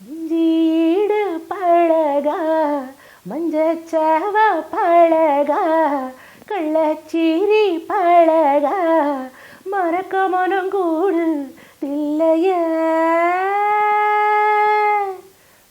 இஞ்சியீடு பழகா மஞ்சச்சவ பழகா கள்ளச்சீரி பழகா. மறக்க மனம் கூடு இல்லைய.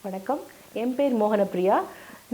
வணக்கம். என் பேர் மோகனப்பிரியா.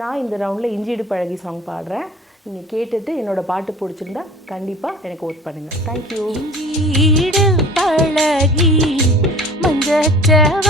நான் இந்த ரவுண்டில் இஞ்சிடு பழகி சாங் பாடுறேன். நீங்கள் கேட்டுட்டு என்னோட பாட்டு பிடிச்சிருந்தா கண்டிப்பாக எனக்கு ஓட் பண்ணுங்கள் தேங்க்யூ பழகி மஞ்சச்சவ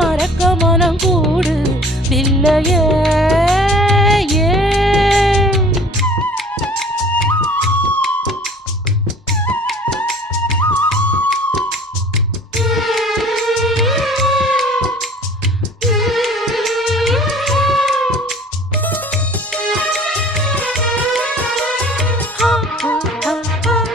மறக்க மனம் கூடு இல்லையே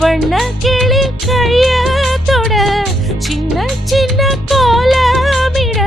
வண்ண கிளி கைய தொட சின்ன சின்ன கோலமிட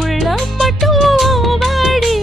உள்ளம் மட்டும் வாடி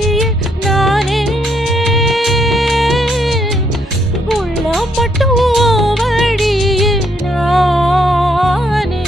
நானே. உள்ளம் மட்டும் வாடி நானே.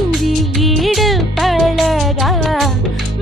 இஞ்சி ஈடு பழகா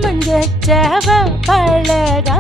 மஞ்சச்சவ பழகா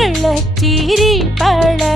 கள்ளச்சீரி பழகா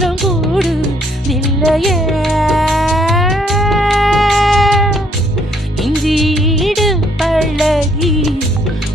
மறக்க மரம் கூடு இல்லையே. இஞ்சீடு பழகி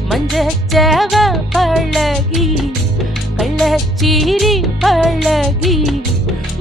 மஞ்சச்சவ பழகி கள்ளச்சீரி பழகி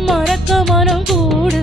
மறக்க மனம் கூடு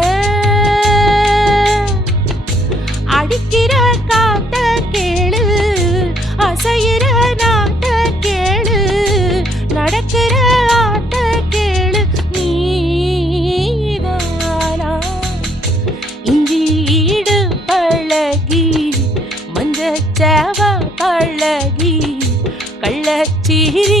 கள்ளச்சீரி